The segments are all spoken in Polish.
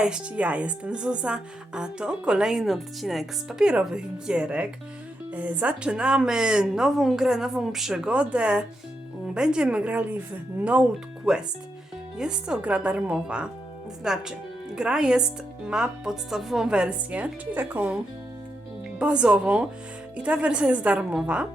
Cześć, ja jestem Zuza, a to kolejny odcinek z papierowych gierek. E, Zaczynamy nową grę, nową przygodę. Mm, Będziemy grali w Note Quest. Jest to gra darmowa, znaczy gra jest, ma podstawową wersję, czyli taką bazową i ta wersja jest darmowa.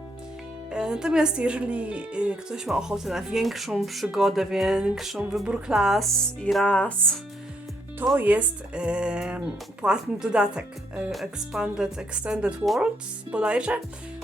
E, Natomiast jeżeli y, ktoś ma ochotę na większą przygodę, większą wybór klas i ras, to jest e, płatny dodatek e, Expanded Extended Worlds bodajże.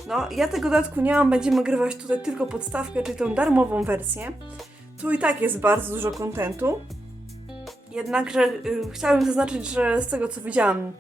No, ja tego dodatku nie mam, będziemy grywać tutaj tylko podstawkę, czyli tą darmową wersję. Tu i tak jest bardzo dużo kontentu. Jednakże y, chciałabym zaznaczyć, że z tego co widziałam e,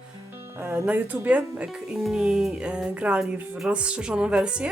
na YouTubie, jak inni e, grali w rozszerzoną wersję,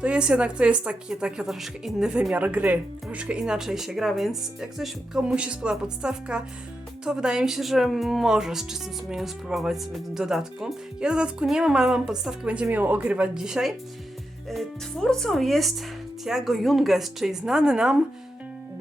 to jest jednak to jest taki, taki troszeczkę inny wymiar gry. Troszeczkę inaczej się gra, więc jak ktoś komuś się spodoba podstawka, to wydaje mi się, że może z czystym sumieniem spróbować sobie do dodatku. Ja dodatku nie mam, ale mam podstawkę, będziemy ją ogrywać dzisiaj. E, Twórcą jest Tiago Junges, czyli znany nam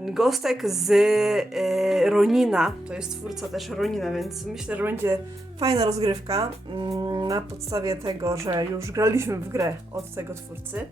gostek z e, Ronina. To jest twórca też Ronina, więc myślę, że będzie fajna rozgrywka mm, na podstawie tego, że już graliśmy w grę od tego twórcy.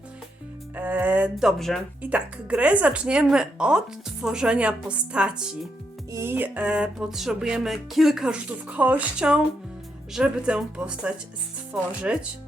E, dobrze. I tak, grę zaczniemy od tworzenia postaci. I e, potrzebujemy kilka rzutów kością, żeby tę postać stworzyć.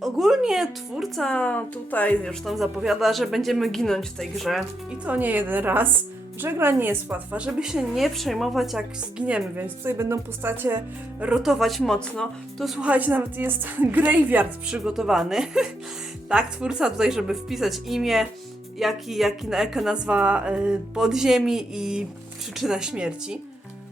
Ogólnie twórca tutaj już tam zapowiada, że będziemy ginąć w tej grze i to nie jeden raz, że gra nie jest łatwa, żeby się nie przejmować jak zginiemy, więc tutaj będą postacie rotować mocno. Tu słuchajcie, nawet jest graveyard przygotowany. tak, twórca tutaj, żeby wpisać imię, jaki, jaki, jaka nazwa yy, podziemi i przyczyna śmierci.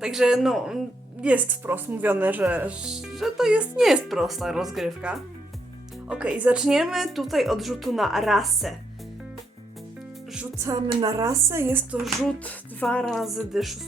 Także no, jest wprost mówione, że, że to jest, nie jest prosta rozgrywka. Okej, zaczniemy tutaj od rzutu na rasę. Rzucamy na rasę, jest to rzut dwa razy D6.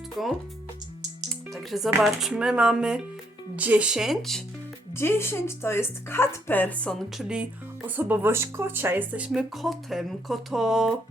Także zobaczmy, mamy 10. 10 to jest cat person, czyli osobowość kocia. Jesteśmy kotem, koto,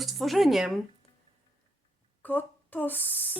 stworzeniem. Kotos.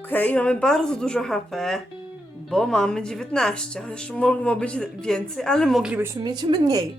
Okej, mamy bardzo dużo HP, bo mamy 19. Chociaż mogło być więcej, ale moglibyśmy mieć mniej.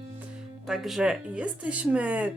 Także jesteśmy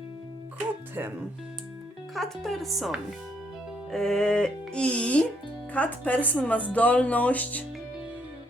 kotem. Cat person. Yy, I cat person ma zdolność,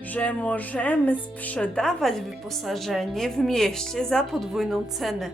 że możemy sprzedawać wyposażenie w mieście za podwójną cenę.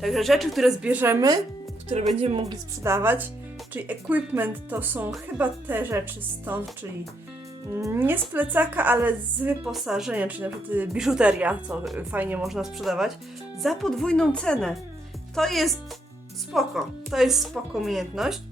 Także rzeczy, które zbierzemy, które będziemy mogli sprzedawać, czyli equipment to są chyba te rzeczy stąd, czyli nie z plecaka, ale z wyposażenia, czyli na przykład y, biżuteria, co fajnie można sprzedawać, za podwójną cenę. To jest spoko, to jest spoko umiejętność.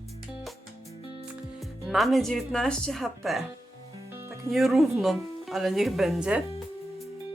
Mamy 19 HP. Tak nierówno, ale niech będzie.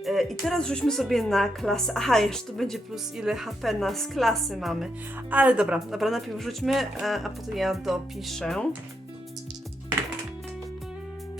E, I teraz rzućmy sobie na klasę. Aha, jeszcze tu będzie plus ile HP na z klasy mamy. Ale dobra, dobra, najpierw rzućmy, e, a potem ja dopiszę.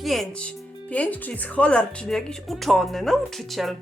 5. 5, czyli scholar, czyli jakiś uczony, nauczyciel.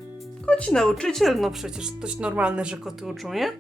Koci nauczyciel, no przecież dość normalne, że koty uczą, nie?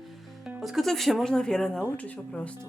Od kotów się można wiele nauczyć po prostu.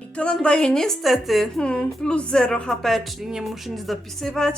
I to nam daje niestety hmm, plus 0 HP, czyli nie muszę nic dopisywać.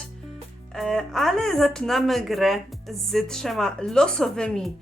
E, ale zaczynamy grę z trzema losowymi,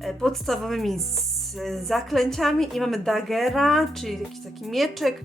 e, podstawowymi z, zaklęciami i mamy daggera, czyli jakiś taki mieczek,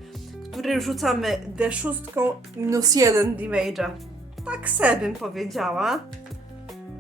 który rzucamy D6 minus 1 damage'a. Tak se bym powiedziała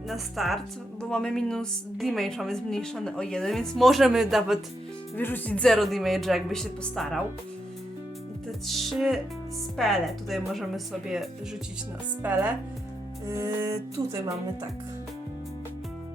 na start, bo mamy minus damage, mamy zmniejszony o 1, więc możemy nawet wyrzucić 0 damage'a, jakby się postarał. I te trzy spele, tutaj możemy sobie rzucić na spele. Yy, tutaj mamy tak.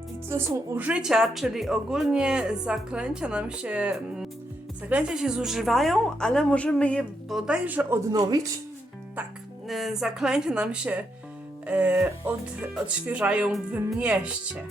I to są użycia, czyli ogólnie zaklęcia nam się. mm, Zaklęcia się zużywają, ale możemy je bodajże odnowić. Tak, yy, zaklęcia nam się od, odświeżają w mieście.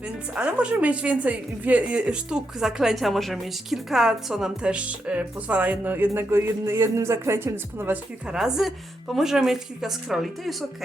Więc, ale możemy mieć więcej wie, sztuk zaklęcia, możemy mieć kilka, co nam też e, pozwala jedno, jednego, jedny, jednym zaklęciem dysponować kilka razy, bo możemy mieć kilka scrolli, to jest ok.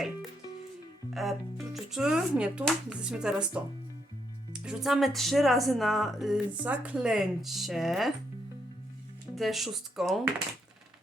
E, czy, czy, nie tu, jesteśmy teraz to. Rzucamy trzy razy na y, zaklęcie D6.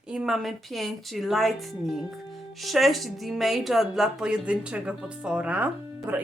i mamy 5, czyli lightning. 6 damage'a dla pojedynczego potwora.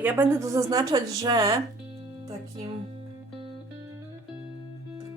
Ja będę tu zaznaczać, że takim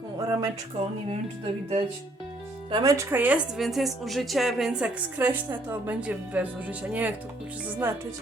taką rameczką, nie wiem czy to widać. Rameczka jest, więc jest użycie, więc jak skreślę, to będzie bez użycia. Nie wiem jak to kurczę zaznaczyć.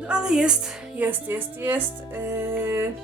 No ale jest, jest, jest, jest. Yy...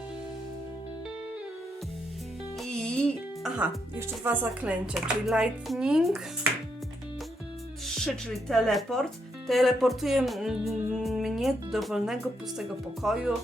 I. Aha, jeszcze dwa zaklęcia, czyli lightning. Trzy, czyli teleport. Teleportuje mnie do dowolnego, pustego pokoju.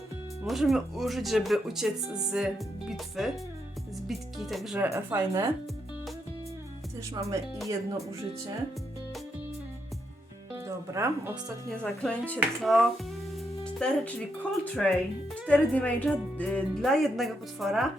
Możemy użyć, żeby uciec z bitwy. Z bitki, także fajne. Też mamy jedno użycie. Dobra, ostatnie zaklęcie to 4, czyli Cold Ray. 4 damage'a y, dla jednego potwora.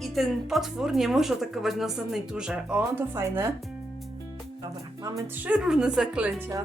I ten potwór nie może atakować na następnej turze. O, to fajne. Dobra, mamy trzy różne zaklęcia.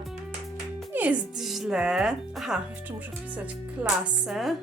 Nie jest źle. Aha, jeszcze muszę wpisać klasę.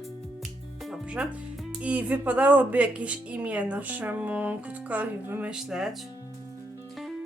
Dobrze. I wypadałoby jakieś imię naszemu kotkowi wymyśleć.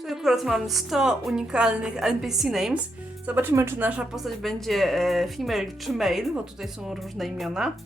Tu akurat mam 100 unikalnych NPC names. Zobaczymy, czy nasza postać będzie e, female czy male, bo tutaj są różne imiona.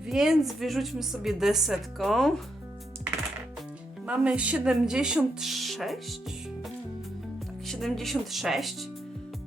Więc wyrzućmy sobie desetką. Mamy 76. Tak, 76.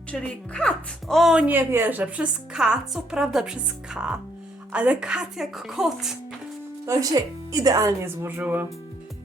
Czyli kat. O, nie wierzę. Przez K, co prawda przez K, ale kat jak kot. To się idealnie złożyło.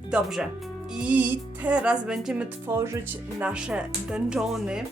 Dobrze. I teraz będziemy tworzyć nasze dungeony.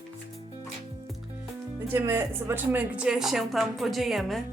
Będziemy, zobaczymy, gdzie się tam podziejemy.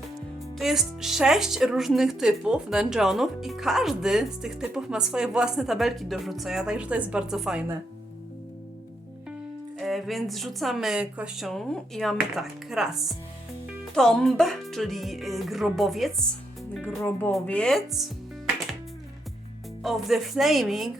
Tu jest sześć różnych typów dungeonów i każdy z tych typów ma swoje własne tabelki do rzucenia, także to jest bardzo fajne. E, więc rzucamy kością i mamy tak, raz. Tomb, czyli y, grobowiec. Grobowiec. Of the Flaming,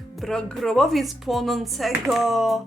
grobowiec płonącego,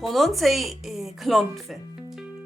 płonącej y, klątwy.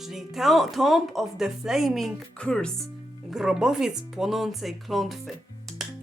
Czyli to- Tomb of the Flaming Curse. Grobowiec płonącej klątwy.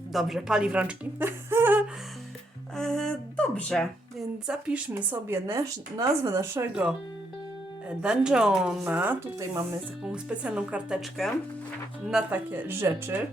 Dobrze, pali w rączki. dobrze, więc zapiszmy sobie nasz, nazwę naszego e, dungeona. Tutaj mamy taką specjalną karteczkę na takie rzeczy.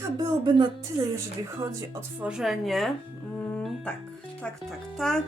Chyba byłoby na tyle, jeżeli chodzi o tworzenie. Mm, tak, tak, tak, tak.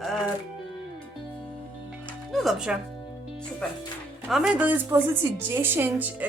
E, no dobrze, super. Mamy do dyspozycji 10, e,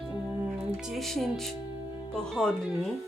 mm, 10 pochodni.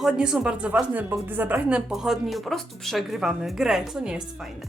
Pochodnie są bardzo ważne, bo gdy zabraknie nam pochodni, po prostu przegrywamy grę, co nie jest fajne.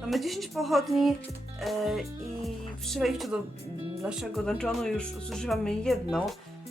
Mamy 10 pochodni e, i przy wejściu do naszego dungeonu już zużywamy jedną,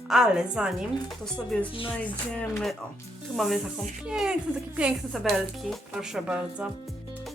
ale zanim to sobie znajdziemy. O, tu mamy taką piękne, takie piękne tabelki, proszę bardzo.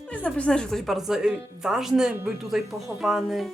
No jest napisane, że ktoś bardzo y, ważny był tutaj pochowany.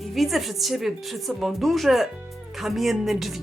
I widzę przed siebie, przed sobą duże kamienne drzwi.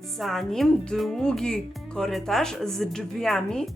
Za nim długi korytarz z drzwiami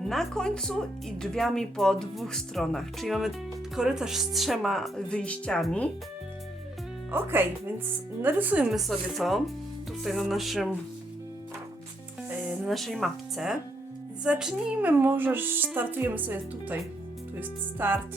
na końcu i drzwiami po dwóch stronach. Czyli mamy korytarz z trzema wyjściami. Okej, więc narysujmy sobie to tutaj na naszym e, na naszej mapce. Zacznijmy może, startujemy sobie tutaj. Tu jest start.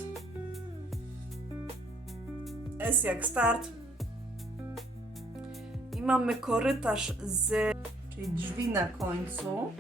S jak start. I mamy korytarz z, czyli drzwi na końcu.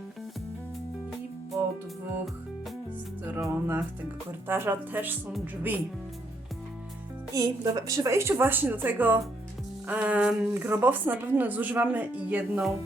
I po dwóch stronach tego korytarza też są drzwi. I do, przy wejściu właśnie do tego em, grobowca na pewno zużywamy jedną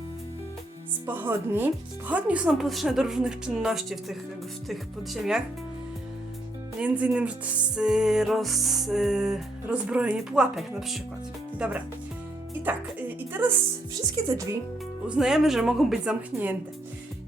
z pochodni. Pochodnie są potrzebne do różnych czynności w tych, w tych podziemiach. Między innymi y, roz, y, rozbrojenie pułapek na przykład. Dobra. I tak, y, i teraz wszystkie te drzwi uznajemy, że mogą być zamknięte.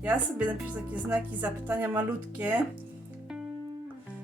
Ja sobie napiszę takie znaki zapytania malutkie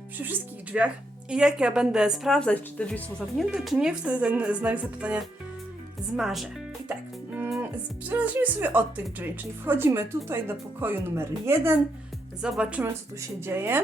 przy wszystkich drzwiach i jak ja będę sprawdzać, czy te drzwi są zamknięte, czy nie, wtedy ten znak zapytania zmarzę. I tak, mm, zacznijmy sobie od tych drzwi, czyli wchodzimy tutaj do pokoju numer jeden, zobaczymy co tu się dzieje.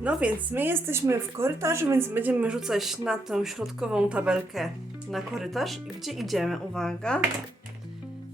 No więc my jesteśmy w korytarzu, więc będziemy rzucać na tą środkową tabelkę na korytarz. Gdzie idziemy? Uwaga.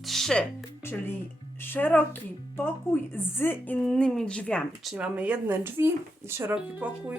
3, czyli szeroki pokój z innymi drzwiami. Czyli mamy jedne drzwi szeroki pokój.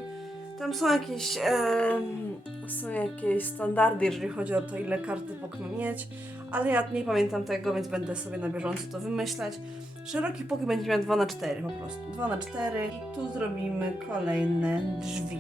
Tam są jakieś, em, są jakieś standardy, jeżeli chodzi o to, ile każdy pokój mieć, ale ja nie pamiętam tego, więc będę sobie na bieżąco to wymyślać. Szeroki pokój będzie miał 2 na 4 po prostu. 2 na 4 i tu zrobimy kolejne drzwi.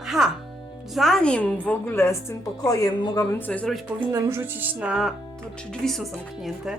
Aha! Zanim w ogóle z tym pokojem mogłabym coś zrobić, powinnam rzucić na to, czy drzwi są zamknięte.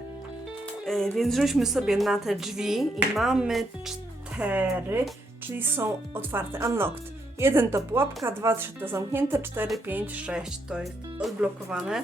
E, Więc rzućmy sobie na te drzwi i mamy cztery, czyli są otwarte, unlocked. Jeden to pułapka, dwa, trzy to zamknięte, cztery, pięć, sześć to jest odblokowane.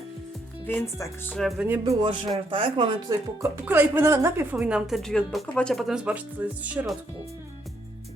Więc tak, żeby nie było, że tak, mamy tutaj po, po kolei, najpierw powinnam te drzwi odblokować, a potem zobaczyć, co jest w środku.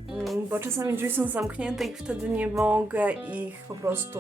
Mm, Bo czasami drzwi są zamknięte i wtedy nie mogę ich po prostu,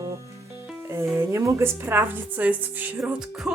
e, nie mogę sprawdzić, co jest w środku.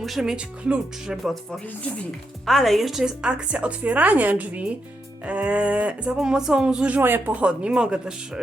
Muszę mieć klucz, żeby otworzyć drzwi. Ale jeszcze jest akcja otwierania drzwi e, za pomocą zużywania pochodni. Mogę też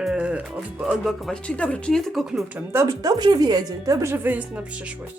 od, odblokować. Czyli dobrze, czy nie tylko kluczem. Dobrze, dobrze wiedzieć, dobrze wiedzieć na przyszłość.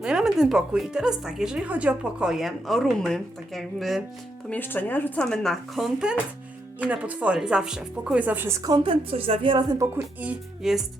No i mamy ten pokój. I teraz tak, jeżeli chodzi o pokoje, o rumy, tak jakby pomieszczenia, rzucamy na content i na potwory. Zawsze. W pokoju zawsze jest content, coś zawiera ten pokój i jest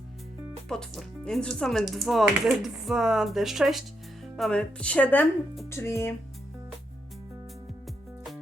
potwór. Więc rzucamy 2, 2D6. Mamy 7, czyli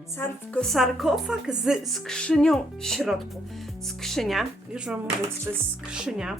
sarko, sarkofag z skrzynią środku. Skrzynia, już wam mówię, co to jest skrzynia.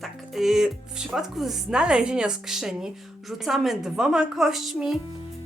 Tak, yy, w przypadku znalezienia skrzyni rzucamy dwoma kośćmi.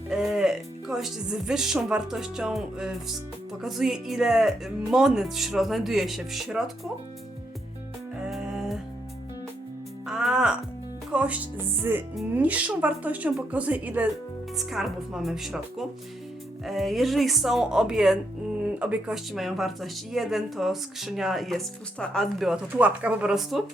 Yy, kość z wyższą wartością ws- pokazuje, ile monet znajduje się w środku. Yy, a kość z niższą wartością pokazuje, ile skarbów mamy w środku. E, Jeżeli są obie, obie kości mają wartość 1, to skrzynia jest pusta, a była to pułapka po prostu.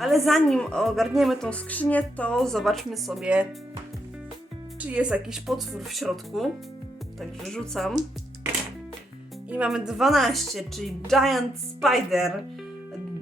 Ale zanim ogarniemy tą skrzynię, to zobaczmy sobie, czy jest jakiś potwór w środku. Także rzucam. I mamy 12, czyli Giant Spider.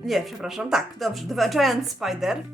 Nie, przepraszam, tak, dobrze, Giant Spider.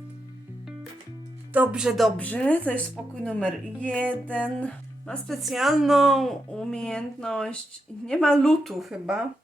Dobrze, dobrze, to jest spokój numer jeden. Ma specjalną umiejętność. Nie ma lutu chyba.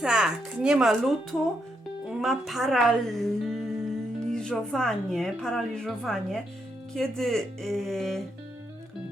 Tak, nie ma lutu. Ma paraliżowanie. Paraliżowanie. Kiedy, yy,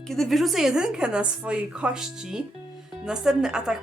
kiedy wyrzucę jedynkę na swojej kości, następny atak.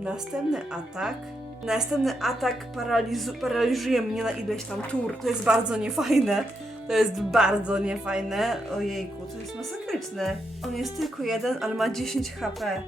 Następny atak. Następny atak paralizu, paraliżuje mnie na ileś tam tur. To jest bardzo niefajne. To jest bardzo niefajne. Ojejku, to jest masakryczne. On jest tylko jeden, ale ma 10 HP.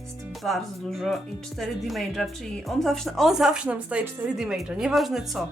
Jest bardzo dużo i 4 damage'a, czyli on zawsze, on zawsze nam zdaje 4 damage'a, nieważne co.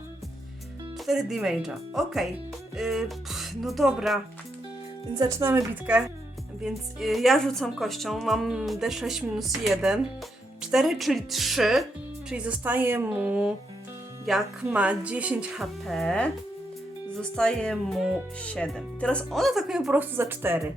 4 damage'a, okej. Yy, pff, no dobra. Więc zaczynamy bitkę. Więc yy, ja rzucam kością, mam D6 minus 1. 4, czyli 3, czyli zostaje mu, jak ma 10 HP, zostaje mu 7. Teraz on atakuje po prostu za 4.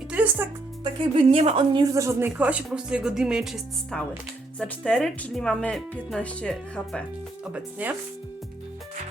I to jest tak, tak jakby nie ma, on nie rzuca żadnej kości, po prostu jego damage jest stały. Za 4, czyli mamy 15 HP obecnie.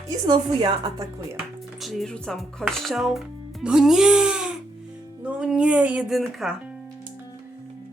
I znowu ja atakuję. Czyli rzucam kością. No nie! No nie, jedynka.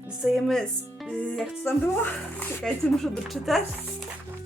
Dostajemy, y, jak to tam było? Czekajcie, muszę doczytać.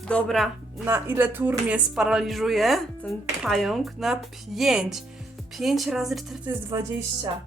Dobra, na ile tur mnie sparaliżuje ten pająk? Na 5. 5 razy 4 to jest 20.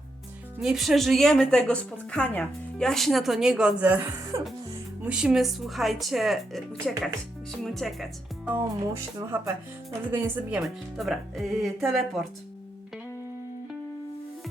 Nie przeżyjemy tego spotkania. Ja się na to nie godzę. Musimy, słuchajcie, y, uciekać. Musimy uciekać. O, mu 7 HP. Dlatego nie zabijemy. Dobra, yy, teleport.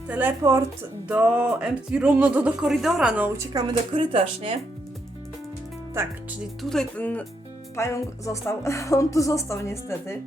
Teleport do Empty Room, no do, do koridora, no uciekamy do korytarz, nie? Tak, czyli tutaj ten pająk został. On tu został niestety.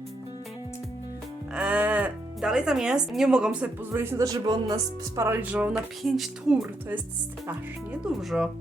Eee, dalej tam jest. Nie mogą sobie pozwolić na to, żeby on nas sparaliżował na 5 tur. To jest strasznie dużo.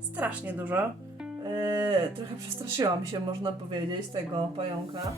Strasznie dużo. Eee, trochę przestraszyłam się, można powiedzieć, tego pająka.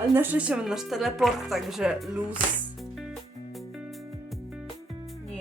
Ale na szczęście mamy nasz teleport, także luz.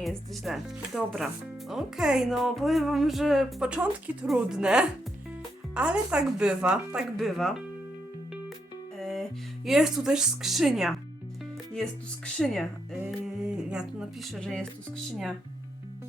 Jest źle. Dobra. Okej, no powiem wam, że początki trudne, ale tak bywa, tak bywa. E, Jest tu też skrzynia. Jest tu skrzynia. E, Ja tu napiszę, że jest tu skrzynia.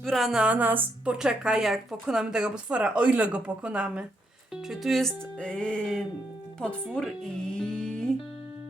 która na nas poczeka, jak pokonamy tego potwora, o ile go pokonamy. Czyli tu jest yy, potwór i,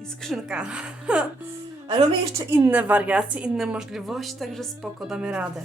i skrzynka. Ale mamy jeszcze inne wariacje, inne możliwości, także spoko, damy radę.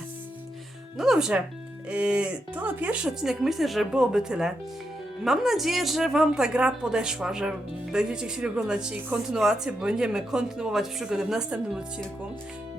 No dobrze, yy, to na pierwszy odcinek myślę, że byłoby tyle. Mam nadzieję, że Wam ta gra podeszła, że będziecie chcieli oglądać jej kontynuację, bo będziemy kontynuować przygodę w następnym odcinku.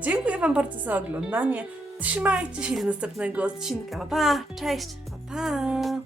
Dziękuję Wam bardzo za oglądanie. Trzymajcie się do następnego odcinka. Pa, pa cześć, pa, pa.